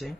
হচ্ছে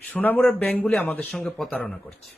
সোনামুড়ার ব্যাংকগুলি আমাদের সঙ্গে প্রতারণা করছে।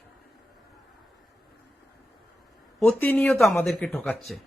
প্রতিনিয়ত আমাদেরকে ঠকাচ্ছে।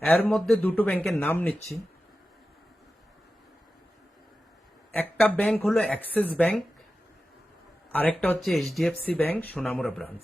এর মধ্যে দুটো ব্যাংকের নাম নিচ্ছি। একটা ব্যাংক হলো অ্যাক্সিস ব্যাংক, আরেকটা হচ্ছে এইচডিএফসি ব্যাংক, সোনামুড়া ব্রাঞ্চ।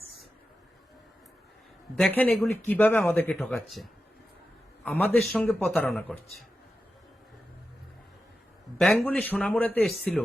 দেখেন এগুলি কীভাবে আমাদেরকে ঠকাচ্ছে। আমাদের সঙ্গে প্রতারণা করছে। ব্যাংকগুলি সোনামুড়াতে এসেছিল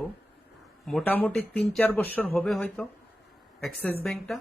মোটামুটি তিন চার বছর হবে হয়তো অ্যাক্সিস ব্যাংকটা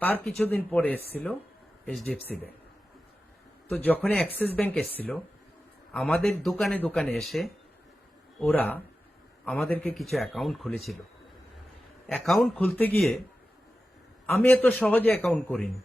তার কিছুদিন পরে এসেছিল এইচডিএফসি ব্যাংক তো যখনই অ্যাক্সিস ব্যাংক এসেছিল, আমাদের দোকানে দোকানে এসে ওরা আমাদেরকে কিছু অ্যাকাউন্ট খুলেছিল। অ্যাকাউন্ট খুলতে গিয়ে আমি এত সহজে অ্যাকাউন্ট করিনি।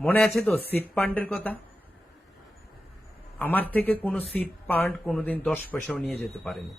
মনে আছে তো সিট ফান্ডের কথা? আমার থেকে কোনো সিট ফান্ড কোনোদিন দশ পয়সাও নিয়ে যেতে পারেনি।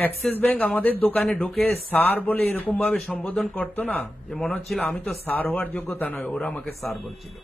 অ্যাক্সিস ব্যাংক আমাদের দোকানে ঢুকে স্যার বলে এরকম ভাবে সম্বোধন করতো না, যে মনে হচ্ছিল আমি তো স্যার হওয়ার যোগ্যতা নয়, ওরা আমাকে স্যার বলছিল।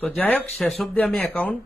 তো যাই হোক, শেষ অব্দি আমি অ্যাকাউন্ট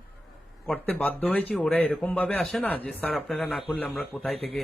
করতে বাধ্য হয়েছি, ওরা এরকম ভাবে আসে না, যে স্যার আপনারা না করলে আমরা কোথায় থেকে,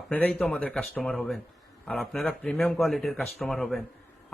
আপনারাই তো আমাদের কাস্টমার হবেন, আর আপনারা প্রিমিয়াম কোয়ালিটির কাস্টমার হবেন,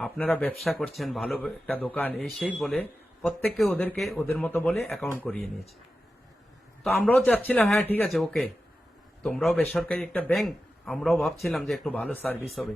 আপনারা ব্যবসা করছেন, ভালো একটা দোকান, এই সেই বলে প্রত্যেককে ওদেরকে ওদের মতো বলে অ্যাকাউন্ট করিয়ে নিয়েছে। তো আমরাও চাচ্ছিলাম হ্যাঁ ঠিক আছে ওকে তোমরাও বেসরকারি একটা ব্যাংক আমরাও ভাবছিলাম যে একটু ভালো সার্ভিস হবে।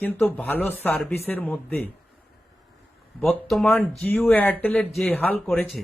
কিন্তু ভালো সার্ভিসের মধ্যে বর্তমান জিও এয়ারটেলের যে হাল করেছে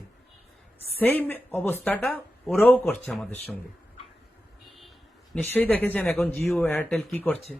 সেই অবস্থাটা ওরাও করছে আমাদের সঙ্গে। নিশ্চয়ই দেখেছেন এখন জিও এয়ারটেল কি করছে।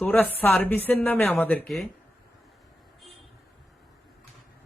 তো ওরা সার্ভিসের নামে আমাদেরকে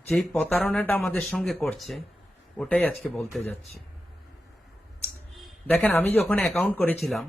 যেই প্রতারণাটা আমাদের সঙ্গে করছে, ওটাই আজকে বলতে যাচ্ছি। দেখেন, আমি যখন অ্যাকাউন্ট করেছিলাম,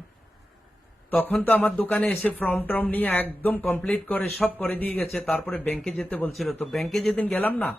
তখন তো আমার দোকানে এসে ফর্ম টর্ম নিয়ে একদম কমপ্লিট করে সব করে দিয়ে গেছে, তারপরে ব্যাংকে যেতে বলছিল। তো ব্যাংকে যেদিন গেলাম না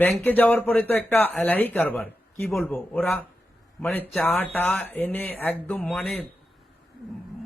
ব্যাংকে যাওয়ার পরে তো একটা এলাহি কারবার, কি বলব? ওরা মানে চা টা এনে একদম মানে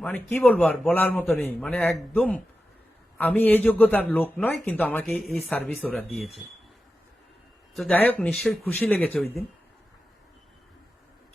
মানে কি বলব আর বলার মতো নেই। মানে একদম, আমি এই যোগ্যতার লোক নয়, কিন্তু আমাকে এই সার্ভিস ওরা দিয়েছে। তো যাই হোক, নিশ্চয়ই খুশি লেগেছে ওই দিন।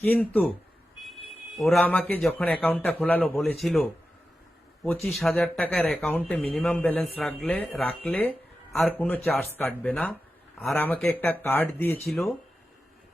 কিন্তু ওরা আমাকে যখন অ্যাকাউন্টটা খোলালো, বলেছিল, পঁচিশ হাজার টাকার অ্যাকাউন্টে মিনিমাম ব্যালেন্স রাখলে রাখলে আর কোনো চার্জ কাটবে না। আর আমাকে একটা কার্ড দিয়েছিল,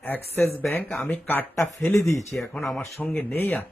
অ্যাক্সেস ব্যাংক, আমি কার্ডটা ফেলে দিয়েছি, এখন আমার সঙ্গে নেই আর।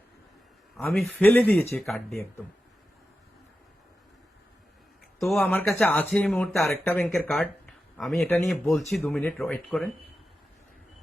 আমি ফেলে দিয়েছি কার্ডটি একদম। তো আমার কাছে আছে এই মুহূর্তে আরেকটা ব্যাংকের কার্ড। আমি এটা নিয়ে বলছি দু মিনিট ওয়েট করেন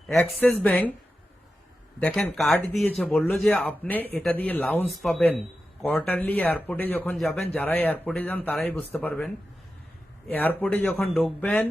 অ্যাক্সিস ব্যাংক দেখেন কার্ড দিয়েছে, বলল যে আপনি এটা দিয়ে লাউন্স পাবেন। কোয়ার্টারলি এয়ারপোর্টে যখন যাবেন যারা এয়ারপোর্টে যান, তারাই বুঝতে পারবেন। এয়ারপোর্টে যখন ঢুকবেন,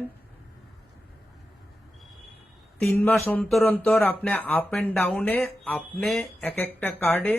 তিন মাস অন্তর অন্তর আপনি আপ এন্ড ডাউনে আপনি এক একটা কার্ডে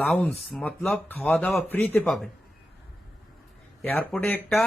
লাউন্স মতলব খাওয়া দাওয়া ফ্রিতে পাবেন। এয়ারপোর্টে একটা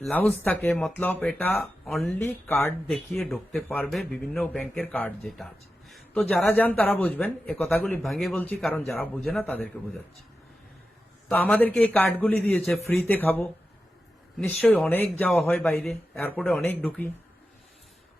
লাউন্স থাকে মতলব এটা অনলি কার্ড দেখিয়ে ঢুকতে পারবে বিভিন্ন ব্যাংকের কার্ড যেটা আছে। তো যারা যান তারা বুঝবেন, এ কথাগুলি ভাঙে বলছি কারণ যারা বুঝে না তাদেরকে বোঝাচ্ছি। তো আমাদেরকে এই কার্ডগুলি দিয়েছে ফ্রিতে খাব। নিশ্চয়ই অনেক যাওয়া হয় বাইরে এয়ারপোর্টে অনেক ঢুকি।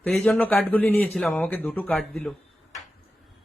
তো এই জন্য কার্ডগুলি নিয়েছিলাম, আমাকে দুটো কার্ড দিল।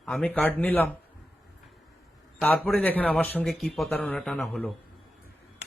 আমি কার্ড নিলাম। তারপরে দেখেন আমার সঙ্গে কি প্রতারণা টানা হলো।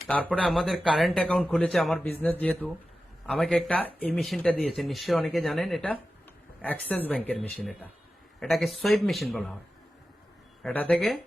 তারপরে আমাদের কারেন্ট অ্যাকাউন্ট খুলেছে আমার বিজনেস যেহেতু, আমাকে একটা এই মেশিনটা দিয়েছে। নিশ্চয়ই অনেকে জানেন এটা অ্যাক্সিস ব্যাংকের মেশিন এটা। এটাকে সোয়েব মেশিন বলা হয়। এটা থেকে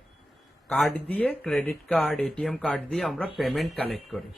কার্ড দিয়ে ক্রেডিট কার্ড এটিএম কার্ড দিয়ে আমরা পেমেন্ট কালেক্ট করি।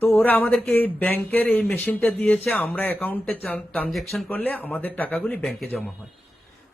তো ওরা আমাদেরকে এই ব্যাংকের এই মেশিনটা দিয়েছে। আমরা অ্যাকাউন্টে ট্রানজেকশন করলে আমাদের টাকাগুলি ব্যাংকে জমা হয়।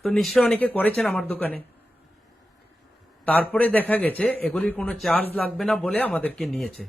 তো নিশ্চয়ই অনেকে করেছেন আমার দোকানে। তারপরে দেখা গেছে, এগুলির কোনো চার্জ লাগবে না বলে আমাদেরকে নিয়েছে।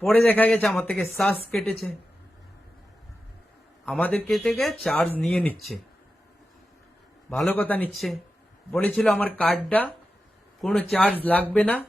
পরে দেখা গেছে, আমার থেকে সাস কেটেছে। আমাদেরকে থেকে চার্জ নিয়ে নিচ্ছে। ভালো কথা নিচ্ছে। বলেছিল, আমার কার্ডটা কোনো চার্জ লাগবে না।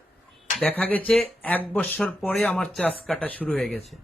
দেখা গেছে, এক বছর পরে আমার চার্জ কাটা শুরু হয়ে গেছে।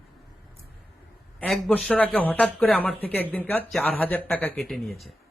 এক বছর আগে হঠাৎ করে আমার থেকে একদিনকার চার হাজার টাকা কেটে নিয়েছে।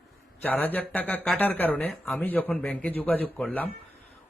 চার হাজার টাকা কাটার কারণে আমি যখন ব্যাংকে যোগাযোগ করলাম,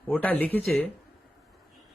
ওটা লিখেছে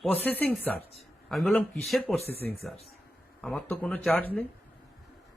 প্রসেসিং চার্জ আমি বললাম, কিসের প্রসেসিং চার্জ আমার তো কোনো চার্জ নেই।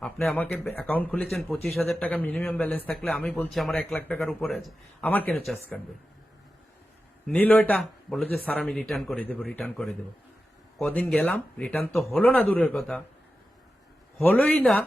আপনি আমাকে অ্যাকাউন্ট খুলেছেন, পঁচিশ হাজার টাকা মিনিমাম ব্যালেন্স থাকলে আমি বলছি আমার এক লাখ টাকার উপরে আছে। আমার কেন চার্জ কাটবে? নিল এটা। বলল যে, স্যার, আমি রিটার্ন করে দেবো রিটার্ন করে দেবো। কদিন গেলাম রিটার্ন তো হলো না দূরের কথা। হলোই না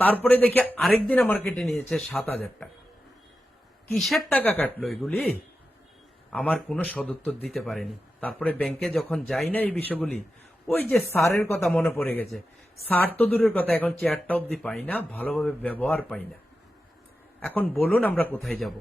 তারপরে দেখি আরেকদিন আমার কেটে নিয়েছে সাত হাজার টাকা। কিসের টাকা কাটলো এগুলি? আমার কোনো সদুত্তর দিতে পারেনি। তারপরে ব্যাংকে যখন যাই না এই বিষয়গুলি, ওই যে স্যারের কথা মনে পড়ে গেছে। স্যার তো দূরের কথা, এখন চেয়ারটা অব্দি পাই না, ভালোভাবে ব্যবহার পাই না। এখন বলুন আমরা কোথায় যাব।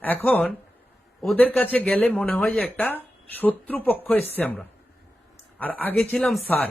এখন ওদের কাছে গেলে মনে হয় যে একটা শত্রু পক্ষ এসছে আমরা। আর আগে ছিলাম স্যার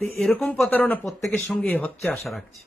তো এরকম প্রতারণা প্রত্যেকের সঙ্গে হচ্ছে আশা রাখছি।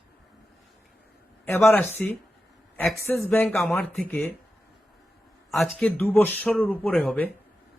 এবার আসছি অ্যাক্সিস ব্যাংক আমার থেকে আজকে দু বছরের উপরে হবে,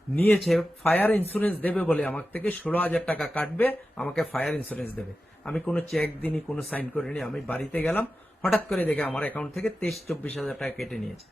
নিয়েছে ফায়ার ইন্স্যুরেন্স দেবে বলে আমার থেকে ষোলো হাজার টাকা কাটবে, আমাকে ফায়ার ইন্স্যুরেন্স দেবে। আমি কোনো চেক দিইনি, কোনো সাইন করিনি, আমি বাড়িতে গেলাম, হঠাৎ করে দেখে আমার অ্যাকাউন্ট থেকে তেইশ, চব্বিশ হাজার টাকা কেটে নিয়েছে।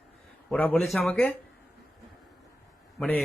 ওরা বলেছে আমাকে মানে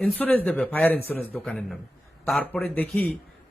ইন্স্যুরেন্স দেবে ফায়ার ইন্স্যুরেন্স দোকানের নামে। তারপরে দেখি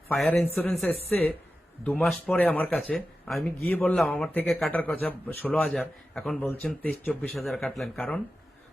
ফায়ার ইন্স্যুরেন্স এসছে দু মাস পরে আমার কাছে। আমি গিয়ে বললাম, আমার থেকে কাটার কথা ষোলো হাজার। এখন বলছেন তেইশ, চব্বিশ হাজার কাটলেন। কারণ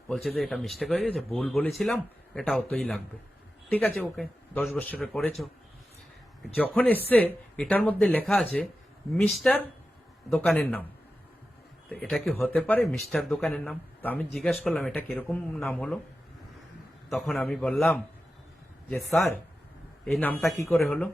বলছে যে এটা মিস্টেক হয়ে গেছে, ভুল বলেছিলাম, এটা অতই লাগবে। ঠিক আছে, ওকে, দশ বছরে করেছ। যখন এসছে, এটার মধ্যে লেখা আছে, মিস্টার দোকানের নাম। তো এটা কি হতে পারে, মিস্টার দোকানের নাম? তো আমি জিজ্ঞাসা করলাম, এটা কীরকম নাম হলো? তখন আমি বললাম যে, স্যার এই নামটা কি করে হলো?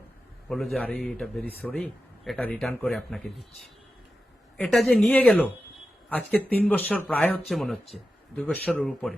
বলল যে, আরে, এটা ভেরি সরি এটা রিটার্ন করে আপনাকে দিচ্ছি। এটা যে নিয়ে গেল, আজকে তিন বছর প্রায় হচ্ছে মনে হচ্ছে, দুই বছরের উপরে।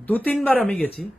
দু তিনবার আমি গেছি,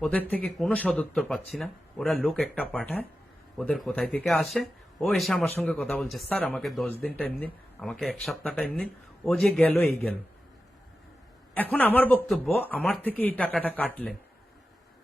ওদের থেকে কোনো সদুত্তর পাচ্ছি না। ওরা লোক একটা পাঠায়, ওদের কোথায় থেকে আসে, ও এসে আমার সঙ্গে কথা বলছে, স্যার, আমাকে দশ দিন টাইম দিন আমাকে এক সপ্তাহ টাইম দিন ও যে গেল, এই গেল। এখন আমার বক্তব্য, আমার থেকে এই টাকাটা কাটলেন।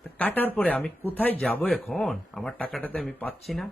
কাটার পরে আমি কোথায় যাব এখন? আমার টাকাটাতে আমি পাচ্ছি না।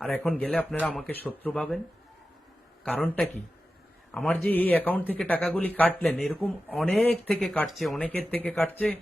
আর এখন গেলে আপনারা আমাকে শত্রু পাবেন। কারণটা কি? আমার যে এই অ্যাকাউন্ট থেকে টাকাগুলি কাটলেন, এরকম অনেক থেকে কাটছে, অনেকের থেকে কাটছে।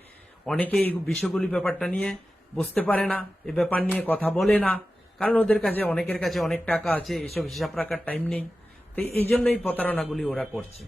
অনেকে এই বিষয়গুলি ব্যাপারটা নিয়ে বুঝতে পারে না, এ ব্যাপার নিয়ে কথা বলে না। কারণ ওদের কাছে, অনেকের কাছে অনেক টাকা আছে, এসব হিসাব রাখার টাইম নেই। তো এই জন্যই প্রতারণাগুলি ওরা করছে।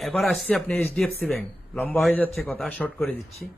এবার আসছি আপনি এইচডিএফসি ব্যাংক লম্বা হয়ে যাচ্ছে কথা শর্ট করে দিচ্ছি।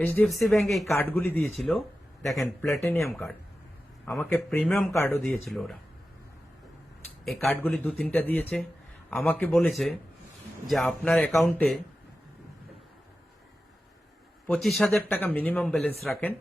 এইচডিএফসি ব্যাংক এই কার্ডগুলি দিয়েছিল। দেখেন প্ল্যাটিনিয়াম কার্ড আমাকে প্রিমিয়াম কার্ডও দিয়েছিল ওরা। এই কার্ডগুলি দু, তিনটা দিয়েছে। আমাকে বলেছে যে আপনার অ্যাকাউন্টে পঁচিশ হাজার টাকা মিনিমাম ব্যালেন্স রাখেন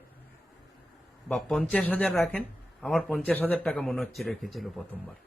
বা পঞ্চাশ হাজার রাখেন। আমার পঞ্চাশ হাজার টাকা মনে হচ্ছে রেখেছিল প্রথমবার।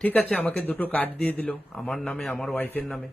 ঠিক আছে, আমাকে দুটো কার্ড দিয়ে দিল। আমার নামে, আমার ওয়াইফের নামে।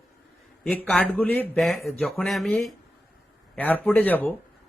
এই কার্ডগুলি যখন আমি এয়ারপোর্টে যাব,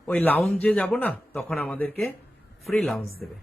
ওই লাউঞ্জে যাব না, তখন আমাদেরকে ফ্রি লাউঞ্জ দেবে।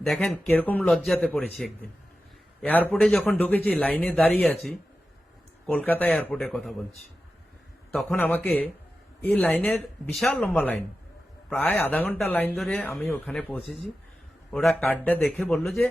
দেখেন কীরকম লজ্জাতে পড়েছি একদিন। এয়ারপোর্টে যখন ঢুকেছি, লাইনে দাঁড়িয়ে আছি, কলকাতা এয়ারপোর্টের কথা বলছি। তখন আমাকে এই লাইনের বিশাল লম্বা লাইন, প্রায় আধা ঘণ্টা লাইন ধরে আমি ওখানে পৌঁছেছি। ওরা কার্ডটা দেখে বলল যে,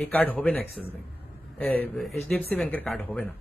এই কার্ড হবে না অ্যাক্সিস ব্যাংক এইচডিএফসি ব্যাংকের কার্ড হবে না।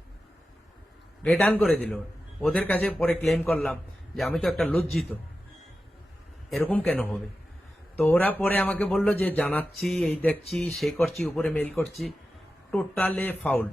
রিটার্ন করে দিল। ওদের কাছে পরে ক্লেম করলাম যে আমি তো একটা লজ্জিত। এরকম কেন হবে? তো ওরা পরে আমাকে বলল যে, জানাচ্ছি, এই দেখছি, সে করছি, উপরে মেল করছি। টোটালে ফাউল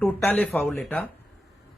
টোটালে ফাউল এটা।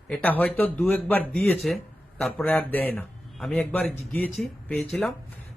এটা হয়তো দু একবার দিয়েছে, তারপরে আর দেয় না। আমি একবার গিয়েছি, পেয়েছিলাম।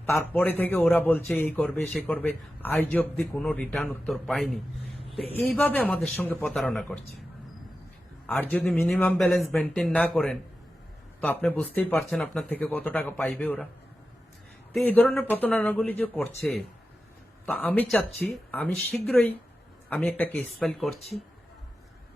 তারপরে থেকে ওরা বলছে, এই করবে, সে করবে। আজ অব্দি কোনো রিটার্ন উত্তর পাইনি। তো এইভাবে আমাদের সঙ্গে প্রতারণা করছে। আর যদি মিনিমাম ব্যালেন্স মেনটেন না করেন তো আপনি বুঝতেই পারছেন আপনার থেকে কত টাকা পাইবে ওরা। তো এই ধরনের প্রতারণাগুলি যে করছে, তো আমি চাচ্ছি, আমি শীঘ্রই আমি একটা কেস ফাইল করছি,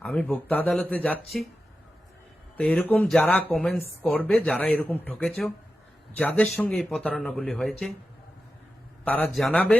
আমি ভোক্তা আদালতে যাচ্ছি। তো এরকম যারা কমেন্টস করবে, যারা এরকম ঠকেছ, যাদের সঙ্গে এই প্রতারণাগুলি হয়েছে, তারা জানাবে,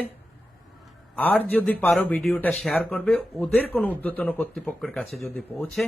আর যদি পারো ভিডিওটা শেয়ার করবে, ওদের কোনো উদ্যতন কর্তৃপক্ষের কাছে যদি পৌঁছে,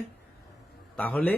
তাহলে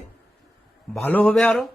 ভালো হবে আরও।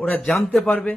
ওরা জানতে পারবে।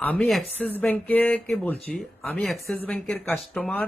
আমি অ্যাক্সিস ব্যাংকে কে বলছি, আমি অ্যাক্সিস ব্যাংকের customer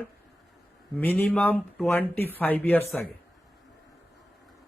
minimum twenty five years আগে।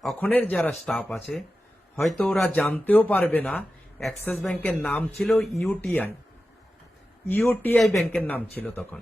অখনের যারা স্টাফ আছে, হয়তো ওরা জানতেও পারবে না অ্যাক্সিস ব্যাংকের নাম ছিল ইউটিআই ইউটিআই ব্যাংকের নাম ছিল তখন।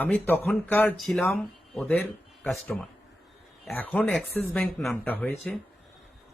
আমি তখনকার ছিলাম ওদের কাস্টমার এখন অ্যাক্সিস ব্যাংক নামটা হয়েছে।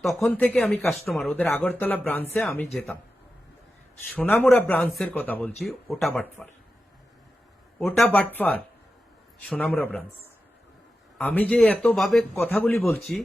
তখন থেকে আমি কাস্টমার ওদের আগরতলা ব্রাঞ্চে আমি যেতাম। সোনামুড়া ব্রাঞ্চের কথা বলছি, ওটা বাটফার। ওটা বাটফার, সোনামুড়া ব্রাঞ্চ। আমি যে এতভাবে কথাগুলি বলছি,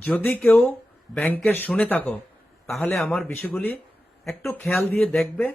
যদি কেউ ব্যাংকের শুনে থাকো, তাহলে আমার বিষয়গুলি একটু খেয়াল দিয়ে দেখবে।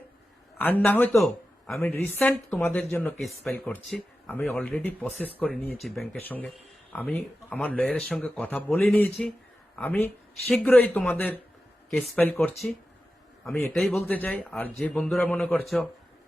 আর না হয়তো আমি রিসেন্ট তোমাদের জন্য কেস ফাইল করছি, আমি অলরেডি প্রসেস করে নিয়েছি ব্যাংকের সঙ্গে। আমি আমার লয়ারের সঙ্গে কথা বলে নিয়েছি। আমি শীঘ্রই তোমাদের কেস ফাইল করছি। আমি এটাই বলতে চাই, আর যে বন্ধুরা মনে করছ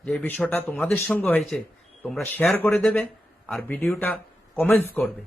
যে বিষয়টা তোমাদের সঙ্গে হয়েছে, তোমরা শেয়ার করে দেবে আর ভিডিওটা কমেন্টস করবে।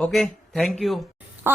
ওকে থ্যাংক ইউ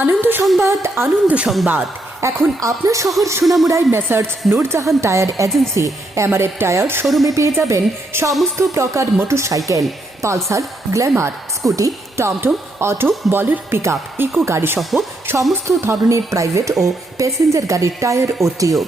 আনন্দ সংবাদ আনন্দ সংবাদ। এখন আপনার শহর সোনামুড়ায় messrs Nurjahan tyre agency. MRF tyre শোরুমে পেয়ে যাবেন সমস্ত প্রকার মোটরসাইকেল। পালসার, গ্ল্যামার, স্কুটি, টমটম, অটো, বলের পিক আপ ইকো গাড়ি সহ সমস্ত ধরনের প্রাইভেট ও প্যাসেঞ্জার গাড়ির টায়ার ও টিউব।